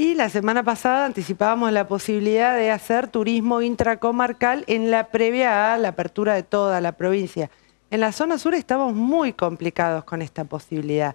Y la semana pasada anticipábamos la posibilidad de hacer turismo intracomarcal en la previa a la apertura de toda la provincia. En la zona sur estamos muy complicados con esta posibilidad.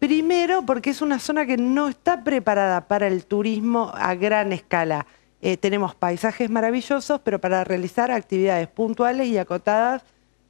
Primero porque es una zona que no está preparada para el turismo a gran escala. Eh, tenemos paisajes maravillosos, pero para realizar actividades puntuales y acotadas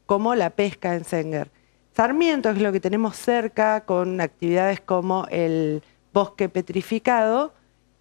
como la pesca en Senger. Sarmiento es lo que tenemos cerca con actividades como el bosque petrificado,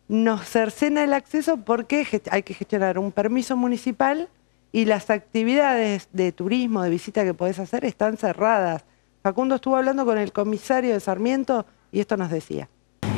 nos cercena el acceso porque hay que gestionar un permiso municipal y las actividades de turismo, de visita que podés hacer están cerradas. Facundo estuvo hablando con el comisario de Sarmiento y esto nos decía.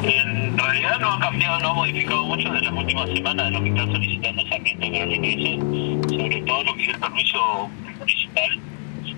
En realidad no ha cambiado, no ha modificado mucho de las últimas semanas de lo que están solicitando Sarmiento para ingreso, sobre todo lo que es el permiso municipal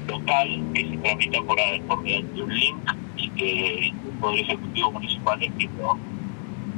local que se tramita por, por mediante un link y que el Poder Ejecutivo Municipal es lo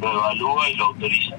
evalúa y lo autoriza.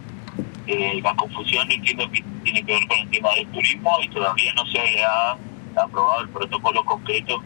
Eh, la confusión entiendo que tiene que ver con el tema del turismo y todavía no se ha aprobado el protocolo concreto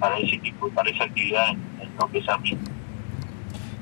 para ese tipo, para esa actividad en, lo que es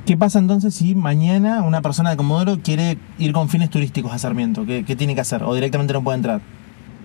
¿Qué pasa entonces si mañana una persona de Comodoro quiere ir con fines turísticos a Sarmiento? ¿Qué, tiene que hacer? ¿O directamente no puede entrar?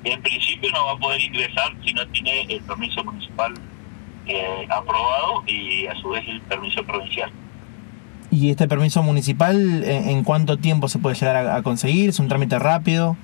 En principio no va a poder ingresar si no tiene el permiso municipal eh, aprobado y a su vez el permiso provincial. ¿Y este permiso municipal en, cuánto tiempo se puede llegar a, conseguir? ¿Es un trámite rápido?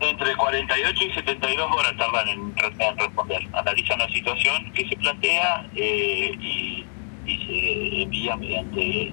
Entre 48 y 72 horas tardan en, responder. Analizan la situación que se plantea eh, y, se envía mediante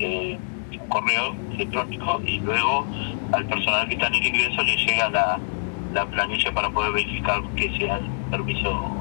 eh, un correo electrónico y luego al personal que está en el ingreso le llega la, la planilla para poder verificar que sea el permiso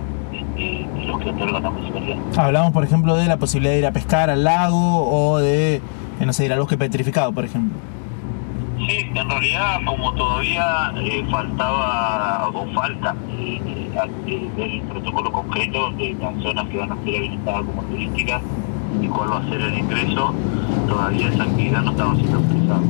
los que otorgan la municipalidad. Hablamos, por ejemplo, de la posibilidad de ir a pescar al lago o de, no sé, ir al bosque petrificado, por ejemplo. Sí, en realidad, como todavía eh, faltaba o falta eh, eh, el protocolo concreto de las zonas que van a ser habilitadas como turísticas y cuál va a ser el ingreso, todavía esa actividad no estaba siendo utilizada.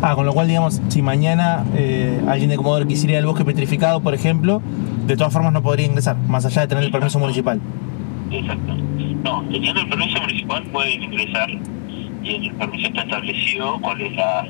Ah, con lo cual, digamos, si mañana alguien de Comodoro quisiera ir al bosque petrificado, por ejemplo, de todas formas no podría ingresar, más allá de tener el permiso municipal. Exacto. No, teniendo el permiso municipal pueden ingresar y en el permiso está establecido cuál es la,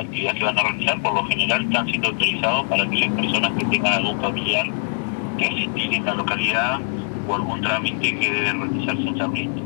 actividad que van a realizar. Por lo general están siendo autorizados para aquellas personas que tengan algún familiar que asistir en la localidad o algún trámite que debe realizarse en Sarmiento.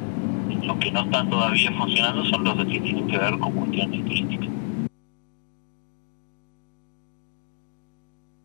Los que no están todavía funcionando son los que tienen que ver con cuestiones turísticas.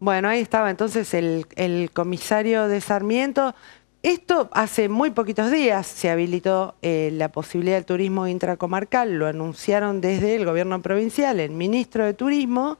Bueno, ahí estaba entonces el, comisario de Sarmiento. Esto hace muy poquitos días se habilitó eh, la posibilidad del turismo intracomarcal, lo anunciaron desde el gobierno provincial, el ministro de Turismo,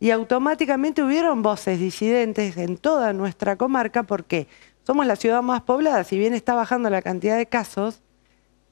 y automáticamente hubieron voces disidentes en toda nuestra comarca porque somos la ciudad más poblada, si bien está bajando la cantidad de casos,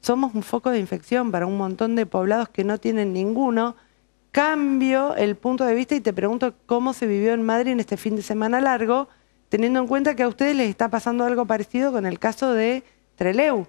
somos un foco de infección para un montón de poblados que no tienen ninguno cambio el punto de vista y te pregunto cómo se vivió en Madrid en este fin de semana largo, teniendo en cuenta que a ustedes les está pasando algo parecido con el caso de Treleu.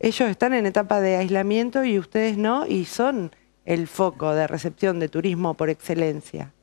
Ellos están en etapa de aislamiento y ustedes no, y son el foco de recepción de turismo por excelencia.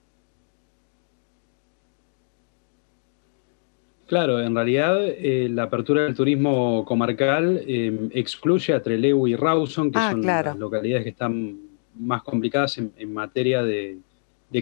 Claro, en realidad eh, la apertura del turismo comarcal eh, excluye a Trelew y Rawson, que ah, son las localidades que están más complicadas en, materia de,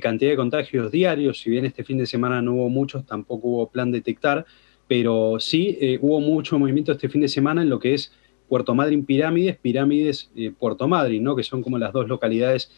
cantidad de contagios diarios. Si bien este fin de semana no hubo muchos, tampoco hubo plan detectar, pero sí eh, hubo mucho movimiento este fin de semana en lo que es Puerto Madryn Pirámides, Pirámides eh, Puerto Madryn, ¿no? que son como las dos localidades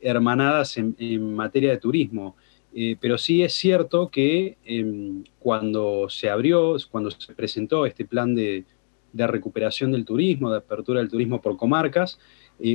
hermanadas en, materia de turismo. Eh, pero sí es cierto que em, cuando se abrió, cuando se presentó este plan de, de recuperación del turismo, de apertura del turismo por comarcas,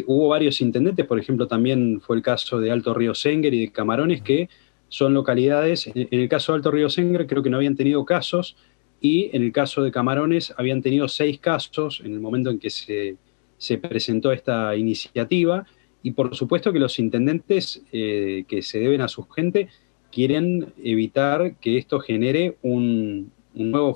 hubo varios intendentes, por ejemplo, también fue el caso de Alto Río Senger y de Camarones, que son localidades, en el caso de Alto Río Senger creo que no habían tenido casos, y en el caso de Camarones habían tenido seis casos en el momento en que se, presentó esta iniciativa, y por supuesto que los intendentes eh, que se deben a su gente quieren evitar que esto genere un, un nuevo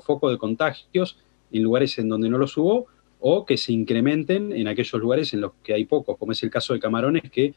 foco de contagios en lugares en donde no los hubo, o que se incrementen en aquellos lugares en los que hay pocos, como es el caso de Camarones, que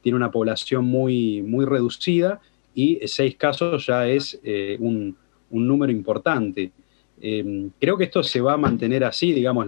tiene una población muy, muy reducida y seis casos ya es eh, un, número importante. Em, creo que esto se va a mantener así, digamos,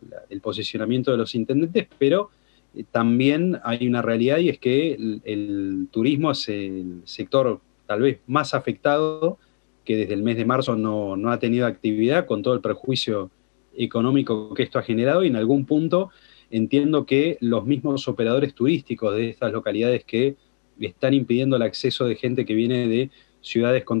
el posicionamiento de los intendentes, pero eh, también hay una realidad y es que el, turismo es el sector tal vez más afectado, que desde el mes de marzo no, no ha tenido actividad con todo el perjuicio económico que esto ha generado y en algún punto entiendo que los mismos operadores turísticos de estas localidades que están impidiendo el acceso de gente que viene de ciudades con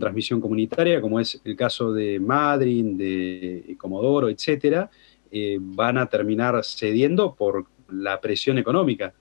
transmisión comunitaria, como es el caso de Madrid, de Comodoro, etcétera, eh, van a terminar cediendo por la presión económica.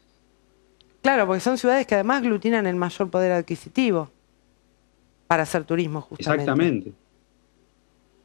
Claro, porque son ciudades que además aglutinan el mayor poder adquisitivo para hacer turismo, justamente. Exactamente.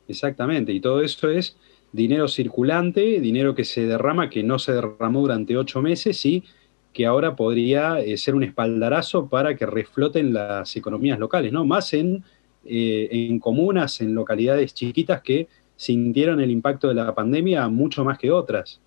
Exactamente. Y todo eso es dinero circulante, dinero que se derrama, que no se derramó durante ocho meses y que ahora podría eh, ser un espaldarazo para que refloten las economías locales, ¿no? Más en, eh, en comunas, en localidades chiquitas que sintieron el impacto de la pandemia mucho más que otras.